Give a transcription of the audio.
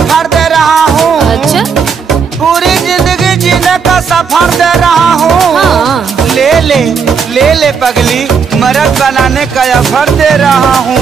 सफ़र दे रहा हूँ। अच्छा। पूरी ज़िंदगी जीने का सफ़र दे रहा हूँ। हाँ। ले ले ले ले पगली मरद बनाने का अफर दे रहा हूँ।